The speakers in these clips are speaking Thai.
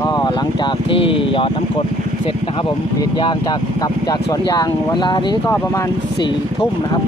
ก็หลังจากที่หยอดน้ำกดเสร็จนะครับ ผมกรีดยางจากกลับจากสวนยางเวลานี้ก็ประมาณสี่ทุ่มนะครับ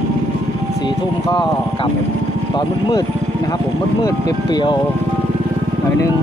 สี่ทุ่มก็กลับตอนมืดๆนะครับ ผมมืดๆเปรียวๆหน่อยนึง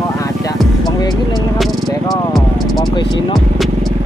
ก็อาจจะวังเวงนิดนึงนะครับ แต่ก็ความเคยชินเนาะ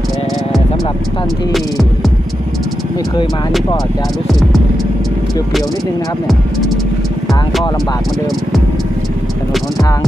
แต่สำหรับท่านที่ไม่เคยมานี่ก็จะรู้สึกเปรียวๆนิดนึงนะครับเนี่ยทางก็ลำบากเหมือนเดิมถนนหนทาง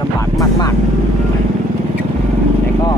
ลำบากมากๆ แต่ก็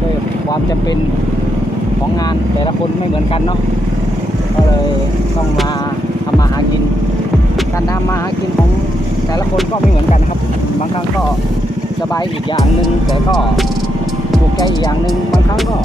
ด้วย ความจำเป็นของงานแต่ละคนไม่เหมือนกันเนาะก็เลยต้องมาทำมาหากิน การทำมาหากินของแต่ละคนก็ไม่เหมือนกันครับ บางครั้งก็สบายอีกอย่างหนึ่งแต่ก็ถูกใจอีกอย่างหนึ่งบางครั้งก็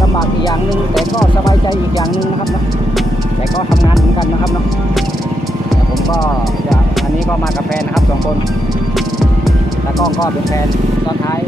ลำบากอีกอย่างหนึ่งแต่ก็สบายใจอีกอย่างหนึ่งนะครับเนาะแต่ก็ทำงานเหมือนกันนะครับเนาะแต่ผมก็จะอันนี้ก็มากับแฟนนะครับสองคนแล้วก็ก็เป็นแฟนตอนท้าย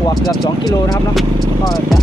กว่าเกือบสองกิโลนะครับเนาะก็จะ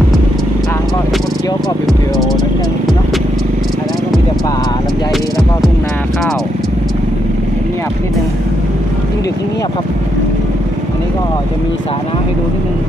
ทางก็คดเคี้ยวก็เปียวๆนิดนึงเนาะอันนั้นก็มีแต่ป่าลำไยแล้วก็ทุ่งนาข้าวเงียบนิดนึงยิ่งดึกยิ่งเงียบครับ อันนี้ก็จะมีสาน้ำให้ดูนิดนึง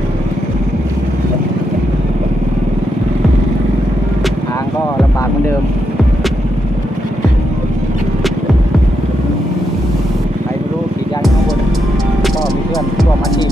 ทางก็ลำบากเหมือนเดิมใครไม่รู้กรีดยางข้างบนก็มีเพื่อนร่วมอาชีพ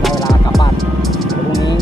ได้เวลากลับบ้านเดี๋ยวพรุ่งนี้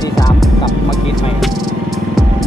ตีสามกลับมากรีดใหม่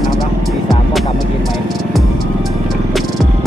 นะครับตีสามก็กลับมากรีดใหม่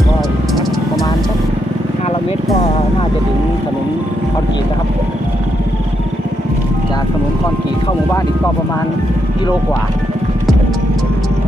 ก็ประมาณสักห้าร้อยเมตรก็น่าจะถึงถนนคอนกรีตนะครับ จากถนนคอนกรีตเข้าหมู่บ้านอีกก็ประมาณกิโลกว่า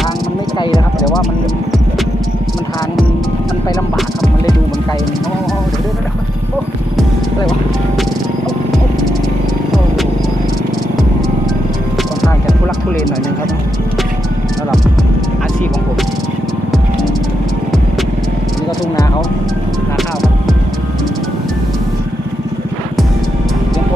ทางมันไม่ไกลนะครับ แต่ว่ามันมันทางมันไปลำบากครับมันเลยดูเหมือนไกลมันโอ้เดี๋ยวเดี๋ยว ลักทุเลหน่อยนึงครับสำหรับ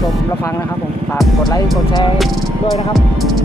ชมรับฟังนะครับผมฝากกดไลค์กดแชร์ด้วยนะครับ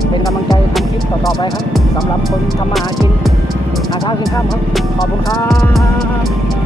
เป็นกำลังใจทำคลิปต่อๆไปครับสำหรับคนทำมาหากินหาเช้ากินข้ามครับ ขอบคุณครับ